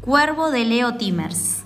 Cuervo de Leo Timmers.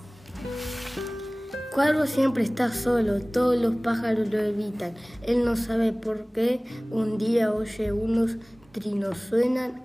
Cuervo siempre está solo, todos los pájaros lo evitan. Él no sabe por qué. Un día oye unos trinos, suenan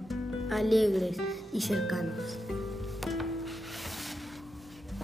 alegres y cercanos.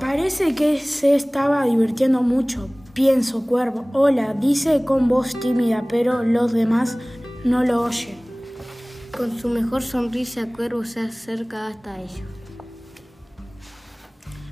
Parece que se estaba divirtiendo mucho. Pienso, cuervo. Hola, dice con voz tímida, pero los demás no lo oyen. Con su mejor sonrisa, Cuervo se acerca hasta ellos.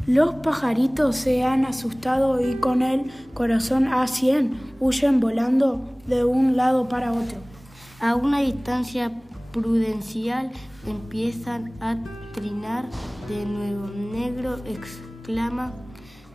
Los pajaritos se han asustado y con el corazón a cien huyen volando de un lado para otro. A una distancia prudencial empiezan a trinar de nuevo. Negro exclama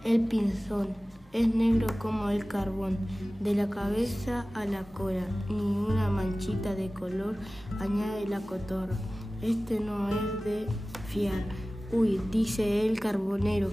el pinzón. Es negro como el carbón, de la cabeza a la cola, ni una manchita de color, añade la cotorra. Este no es de fiar. Uy, dice el carbonero,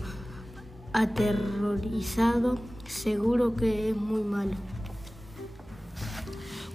aterrorizado, seguro que es muy malo.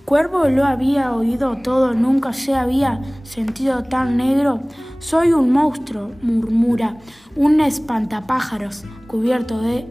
Cuervo lo había oído todo, nunca se había sentido tan negro. Soy un monstruo, murmura, un espantapájaros cubierto de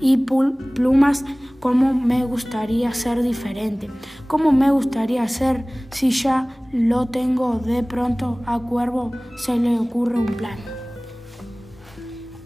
y plumas. ¿Cómo me gustaría ser diferente? ¿Cómo me gustaría ser si ya lo tengo? De pronto a Cuervo se le ocurre un plan.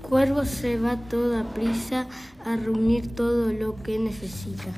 Cuervo se va toda prisa a reunir todo lo que necesita.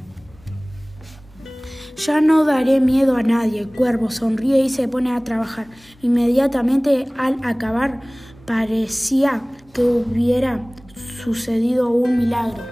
Ya no daré miedo a nadie. Cuervo sonríe y se pone a trabajar. Inmediatamente al acabar parecía que hubiera sucedido un milagro.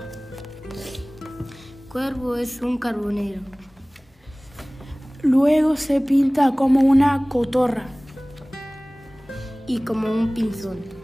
Cuervo es un carbonero. Luego se pinta como una cotorra. Y como un pinzón.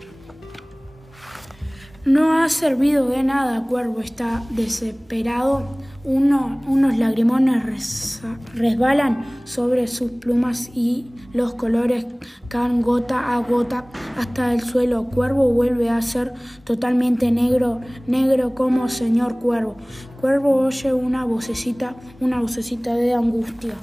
No ha servido de nada, Cuervo está desesperado. Uno, unos lagrimones resbalan sobre sus plumas y los colores caen gota a gota hasta el suelo. Cuervo vuelve a ser totalmente negro, negro como señor Cuervo. Cuervo oye una vocecita, una vocecita de angustia.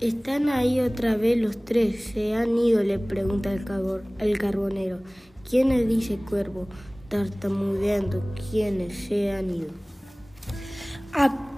¿Están ahí otra vez los tres? ¿Se han ido? le pregunta el carbonero. ¿Quiénes? dice Cuervo, tartamudeando. ¿Quiénes se han ido?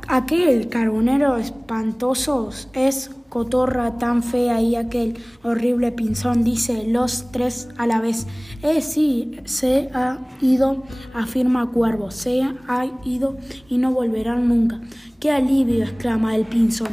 aquel carbonero espantoso es cotorra tan fea y aquel horrible pinzón, dice los tres a la vez. Eh, sí, se ha ido, afirma Cuervo, se ha ido y no volverán nunca. ¡Qué alivio! exclama el pinzón.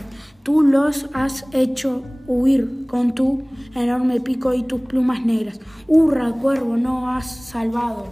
Tú los has hecho huir con tu enorme pico y tus plumas negras. ¡Hurra, Cuervo! No has salvado.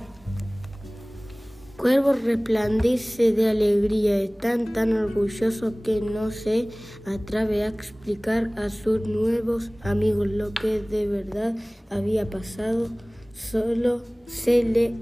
Cuervo resplandece de alegría, están tan orgulloso que no se atreve a explicar a sus nuevos amigos lo que de verdad había pasado, solo se, le,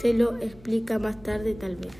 se lo explica más tarde tal vez.